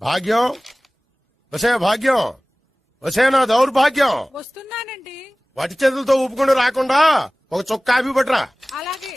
భాగ్యం? వసే భాగ్యం? వసే నా దౌర్భాగ్యం? వస్తున్నానండి. వటి చేతులతో ఊపుకుంటూ రాకుండా ఒక చొక్క కాఫీ పట్రా అలాగే.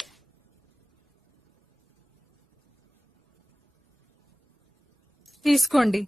తీసుకోండి?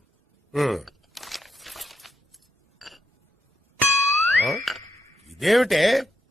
ఇదేమిటే?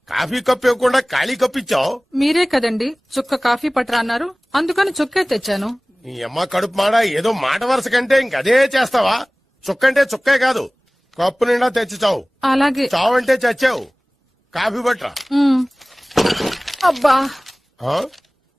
కాఫీ కప్పు ఇవ్వకుండా ఖాళీ కప్పు ఇచ్చావు? మీరే కదండి చుక్క కాఫీ పట్రా అన్నారు. అందుకని చుక్కే తెచ్చాను. నీ అమ్మ కడుపు మాడ ఏదో మాట వరుస కంటే ఇంకదే చేస్తావా? చుక్కంటే చుక్కే కాదు. కప్పు నిండా తెచ్చి చావు. అలాగే. చావు అంటే చచ్చావు. కాఫీ ఉమ్. అబ్బా?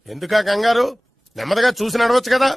ఎందుకా కంగారు? నెమ్మదిగా చూసి నడవచ్చు కదా?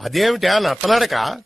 అదేమిటా నత్తనడక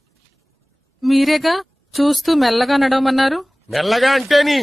మీరేగా? చూస్తూ మెల్లగా నడవమన్నారు? మెల్లగా అంటే నీ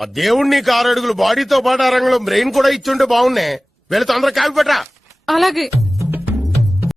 ఆ దేవుడు నీకు ఆరు అడుగులు బాడీతో పాటు ఆ రంగంలో బ్రెయిన్ కూడా ఇచ్చుంటే బాగున్నాయి వీళ్ళు తొందరగా కాపీ పట్రా. అలాగే.